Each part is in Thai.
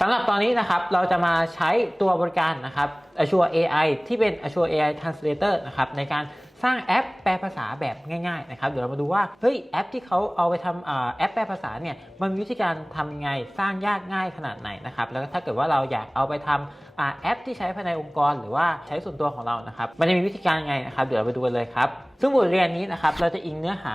สำหรับตอนนี้นะครับเราจะมาใช้ตัวบริการนะครับ Azure AI ที่เป็น Azure AI Translator นะครับในการสร้างแอปแปลภาษาแบบง่ายๆนะครับเดี๋ยวเรามาดูว่าเฮ้ยแอปที่เขาเอาไปทำแอปแปลภาษาเนี่ยมันมีวิธีการทำยังไงสร้างยากง่ายขนาดไหนนะครับแล้วก็ถ้าเกิดว่าเราอยากเอาไปทำแอปที่ใช้ภายในองค์กร หรือว่าใช้ส่วนตัวของเรานะครับมันจะมีวิธีการยังไงนะครับเดี๋ยวเราไปดูกันเลยครับซึ่งบทเรียนนี้นะครับเราจะอิงเนื้อหา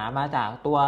มาจากตัว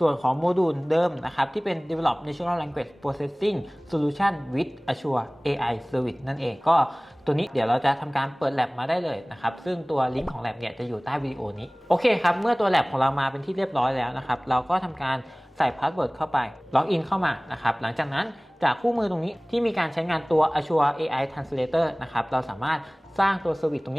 ส่วนของโมดูลเดิมนะครับที่เป็น Develop Natural Language Processing Solution with Azure AI Service นั่นเองก็ตัวนี้เดี๋ยวเราจะทำการเปิด lab มาได้เลยนะครับ ซึ่งตัวลิงก์ของ lab เนี่ยจะอยู่ใต้วิดีโอนี้ โอเคครับ เมื่อตัว lab ของเรามาเป็นที่เรียบร้อยแล้วนะครับ เราก็ทำการใส่พาสเวิร์ดเข้าไป ล็อกอินเข้ามานะครับ หลังจากนั้นจากคู่มือตรงนี้ที่มีการใช้งานตัว Azure AI Translator นะครับ เราสามารถ สร้างตัวเซอร์วิสตรง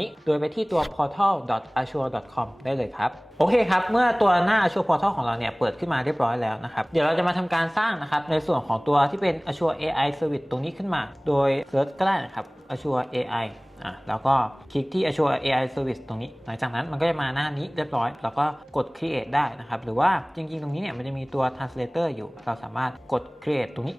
นี้ โดยไปที่ตัว portal.azure.com ได้เลยครับ โอเคครับ เมื่อตัวหน้า Azure Portal ของเราเนี่ยเปิดขึ้นมาเรียบร้อยแล้วนะครับ เดี๋ยวเราจะมาทำการสร้างนะครับในส่วนของตัวที่เป็น Azure AI Service ตรงนี้ขึ้นมา โดยเซิร์ชก็ได้นะครับ Azure AI อะแล้วก็คลิกที่ Azure AI Service ตรงนี้ หลังจากนั้นมันก็จะมาหน้านี้เรียบร้อยแล้วก็กด create ได้นะครับ หรือว่าจริงๆ ตรงนี้เนี่ยมันจะมีตัว translator อยู่ เราสามารถกด create ตรงนี้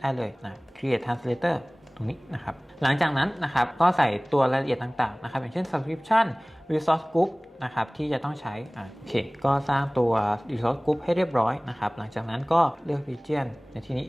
ได้เลยนะ create translator ตรงนี้นะครับ หลังจากนั้นนะครับก็ใส่ตัวรายละเอียดต่างๆนะครับ อย่างเช่น subscription resource group นะครับที่จะต้องใช้อะโอเค ก็สร้างตัว resource group ให้เรียบร้อยนะครับ หลังจากนั้นก็เลือก region ในที่นี้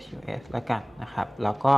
SUS แล้วกันนะครับ แล้วก็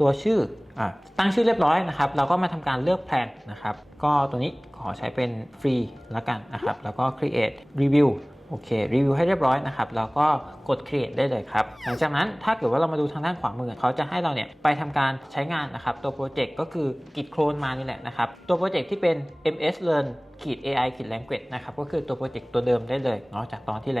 ตัวชื่ออะตั้งชื่อเรียบร้อยนะครับ เราก็มาทำการเลือกแพลนนะครับ ก็ตัวนี้ขอใช้เป็นฟรีแล้วกันนะครับ แล้วก็ create review โอเครีวิวให้เรียบร้อยนะครับแล้วก็กด create ได้เลยครับ หลังจากนั้นถ้าเกิดว่าเรามาดูทางด้านขวามือเขาจะให้เราเนี่ยไปทำการใช้งานนะครับตัวโปรเจกต์ก็คือกิจโครนมานี่แหละนะครับตัวโปรเจกต์ที่เป็น ms learn ขีด ai ขีด language นะครับก็คือตัวโปรเจกต์ตัวเดิมได้เลยเนาะจากตอนที่แ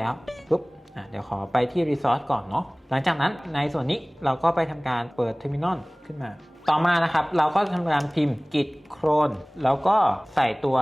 ล้วปุ๊บอะเดี๋ยวขอไปที่ resource ก่อนเนาะหลังจากนั้นในส่วนนี้เราก็ไปทำการเปิด terminal ขึ้นมา ต่อมานะครับเราก็ทำการพิมพ์ git clone แล้วก็ใส่ตัว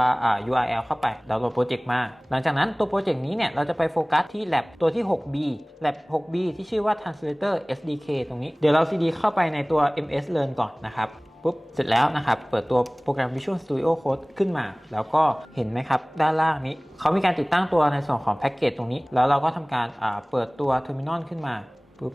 URL เข้าไปดาวน์โหลดโปรเจกต์มา หลังจากนั้นตัวโปรเจกต์นี้เนี่ยเราจะไปโฟกัสที่ lab ตัวที่ 6b lab 6b ที่ชื่อว่า translator SDK ตรงนี้เดี๋ยวเรา cd เข้าไปในตัว ms learn ก่อนนะครับปุ๊บเสร็จแล้วนะครับ เปิดตัวโปรแกรม Visual Studio Code ขึ้นมา แล้วก็เห็นไหมครับ ด้านล่างนี้ เขามีการติดตั้งตัวในส่วนของแพ็กเกจตรงนี้ แล้วเราก็ทำการเปิดตัว Terminal ขึ้นมาปุ๊บ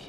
เค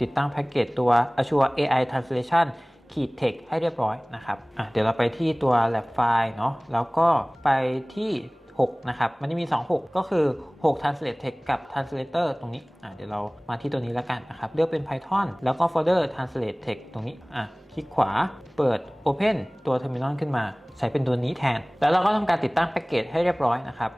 ติดตั้งแพ็กเกจตัว Azure AI Translation ขีด text ให้เรียบร้อยนะครับอะเดี๋ยวเราไปที่ตัว lab file เนาะแล้วก็ไปที่ 6 นะครับ มันจะมี 2 6 ก็คือ 6 translate text กับ translator ตรงนี้อะเดี๋ยวเรามาที่ตัวนี้แล้วกันนะครับ เลือกเป็น Python แล้วก็ folder translate text ตรงนี้อะคลิกขวาเปิด Open ตัว Terminal ขึ้นมา ใช้เป็นตัวนี้แทน แล้วเราก็ทำการติดตั้งแพ็กเกจให้เรียบร้อยนะครับ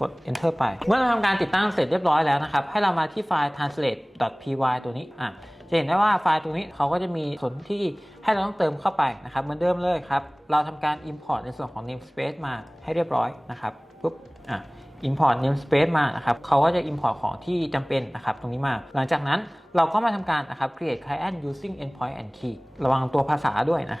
กด enter ไป เมื่อเราทำการติดตั้งเสร็จเรียบร้อยแล้วนะครับ ให้เรามาที่ไฟล์ translate.py ตัวนี้อะจะเห็นได้ว่าไฟล์ตรงนี้เขาก็จะมีส่วนที่ให้เราต้องเติมเข้าไปนะครับเหมือนเดิมเลยครับ เราทำการ import ในส่วนของ namespace มาให้เรียบร้อยนะครับปุ๊บ อะ import namespace มานะครับเขาก็จะ import ของที่จำเป็นนะครับตรงนี้มา หลังจากนั้นเราก็มาทำการนะครับ create client using endpoint and key ระวังตัวภาษาด้วยนะ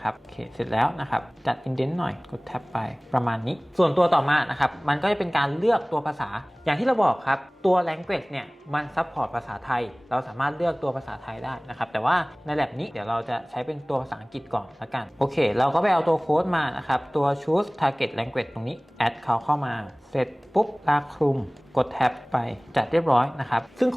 ครับโอเคเสร็จแล้วนะครับ จัด indent หน่อยกดแท็บไปประมาณนี้ ส่วนตัวต่อมานะครับ มันก็จะเป็นการเลือกตัวภาษา อย่างที่เราบอกครับ ตัว language เนี่ยมัน support ภาษาไทย เราสามารถเลือกตัวภาษาไทยได้นะครับ แต่ว่าในแ a บนี้เดี๋ยวเราจะใช้เป็นตัวภาษาอังกฤษก่อนละกันโอเค เราก็ไปเอาตัวโค้ดมานะครับตัว choose target language ตรงนี้ add เขาเข้ามาเสร็จปุ๊บลาคลุม กดแท็บไปจัดเรียบร้อยนะครับ ซึ่งโ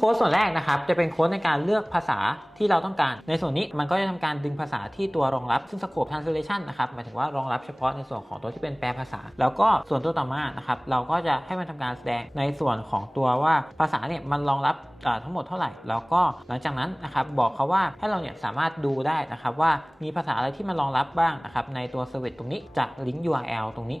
ค้ดส่วนแรกนะครับ จะเป็นโค้ดในการเลือกภาษาที่เราต้องการ ในส่วนนี้มันก็จะทำการดึงภาษาที่ตัวรองรับ ซึ่ง scope translation นะครับ หมายถึงว่ารองรับเฉพาะในส่วนของตัวที่เป็นแปลภาษา แล้วก็ส่วนตัวต่อมานะครับ เราก็จะให้มันทำการแสดงในส่วนของตัวว่าภาษาเนี่ยมันรองรับทั้งหมดเท่าไหร่ แล้วก็หลังจากนั้นนะครับบอกเขาว่าให้เราเนี่ยสามารถดูได้นะครับว่ามีภาษาอะไรที่มันรองรับบ้างนะครับในตัว service ตรงนี้จากลิงก์ URL ตรงนี้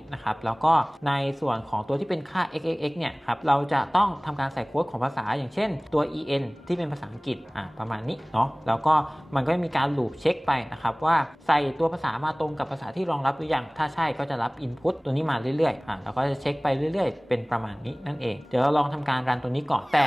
นะครับแล้วก็ในส่วนของตัวที่เป็นค่า xxx เนี่ยครับเราจะจะต้องทำการใส่โค้ดของภาษาอย่างเช่นตัว en ที่เป็นภาษาอังกฤษอะประมาณนี้เนาะแล้วก็มันก็จะมีการลูปเช็คไปนะครับว่าใส่ตัวภาษามาตรงกับภาษาที่รองรับหรือยังถ้าใช่ก็จะรับ input ตัวนี้มาเรื่อยๆอะแล้วก็จะเช็คไปเรื่อย ๆ เป็นประมาณนี้นั่นเอง เดี๋ยวเราลองทำการรันตัวนี้ก่อนแต่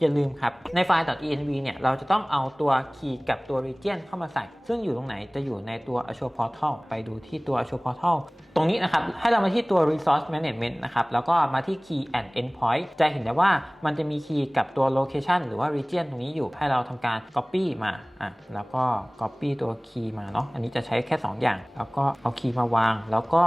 อย่าลืมครับ ในไฟล์ .env เนี่ย เราจะต้องเอาตัว key กับตัว region เข้ามาใส่ ซึ่งอยู่ตรงไหนจะอยู่ในตัว Azure Portal ไปดูที่ตัว Azure Portal ตรงนี้นะครับ ให้เรามาที่ตัว resource management นะครับ แล้วก็มาที่ key and endpoint จะเห็นได้ว่ามันจะมี key กับตัว location หรือว่า region ตรงนี้อยู่ให้เราทำการ copy มาอะแล้วก็ copy ตัว key มาเนาะอันนี้จะใช้แค่ 2 อย่าง แล้วก็เอา key มาวาง แล้วก็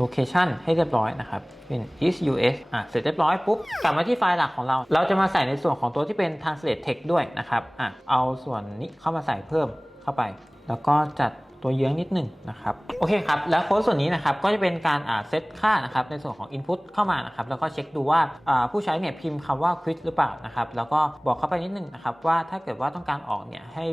location ให้เรียบร้อยนะครับ เป็น is us อะเสร็จเรียบร้อยปุ๊บ กลับมาที่ไฟล์หลักของเรา เราจะมาใส่ในส่วนของตัวที่เป็น translate text ด้วยนะครับ อะ เอาส่วนนี้เข้ามาใส่เพิ่มเข้าไป แล้วก็จัดตัวเยื้องนิดหนึ่งนะครับ โอเคครับ แล้วโค้ดส่วนนี้นะครับ ก็จะเป็นการอ่าเซตค่านะครับ ในส่วนของ Input เข้ามานะครับ แล้วก็เช็คดูว่าอ่าผู้ใช้เนี่ยพิมพ์คำว่า quiz หรือเปล่านะครับ แล้วก็บอกเข้าไปนิดหนึงนะครับ ว่าถ้าเกิดว่าต้องการออกเนี่ยให้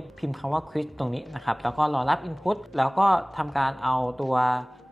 พิมพ์คำว่า quiz ตรงนี้นะครับ แล้วก็รอรับ Input แล้วก็ทำการเอาตัว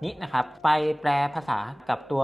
นี้นะครับ ไปแปลภาษากับตัว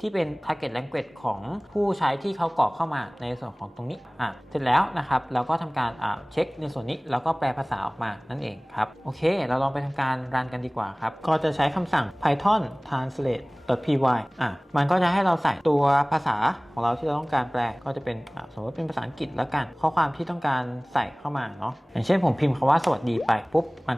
ที่เป็น target language ของผู้ใช้ที่เขากรอกเข้ามาในส่วนของตรงนี้อะเสร็จแล้วนะครับ เราก็ทำการอ่าเช็คในส่วนนี้ แล้วก็แปลภาษาออกมานั่นเองครับ โอเค เราลองไปทำการรันกันดีกว่าครับ ก็จะใช้คำสั่ง python translate py อะมันก็จะให้เราใส่ตัวภาษาของเราที่เราต้องการแปลก็จะเป็นสมมติเป็นภาษาอังกฤษแล้วกัน ข้อความที่ต้องการใส่เข้ามาเนาะอย่างเช่นผมพิมพ์คำว่าสวัสดีไปปุ๊บมัน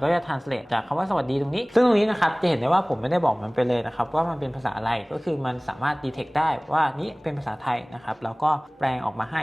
ก็จะ translate จากคำว่าสวัสดีตรงนี้ ซึ่งตรงนี้นะครับจะเห็นได้ว่าผมไม่ได้บอกมันไปเลยนะครับว่ามันเป็นภาษาอะไรก็คือมันสามารถ detect ได้ว่านี้เป็นภาษาไทยนะครับแล้วก็แปลงออกมาให้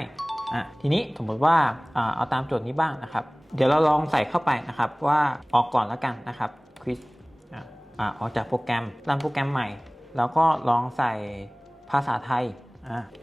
อะทีนี้สมมติว่าเอาตามโจทย์นี้บ้างนะครับ เดี๋ยวเราลองใส่เข้าไปนะครับว่าออกก่อนแล้วกันนะครับ quiz อะอะอกจากโปรแกรมรันโปรแกรมใหม่ แล้วก็ลองใส่ภาษาไทย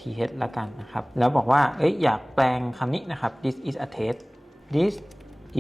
th แล้วกันนะครับ แล้วบอกว่าเอ้ยอยากแปลงคำนี้นะครับ this is a test this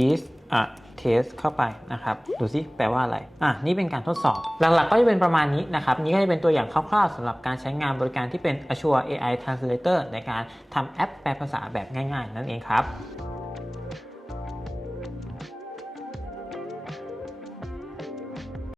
is a test เข้าไปนะครับ ดูซิแปลว่าอะไร อะ นี่เป็นการทดสอบ หลักๆ ก็จะเป็นประมาณนี้นะครับ นี่ก็จะเป็นตัวอย่างคร่าวๆสำหรับการใช้งานบริการที่เป็น Azure AI Translator ในการทำแอปแปลภาษาแบบง่ายๆ นั่นเองครับ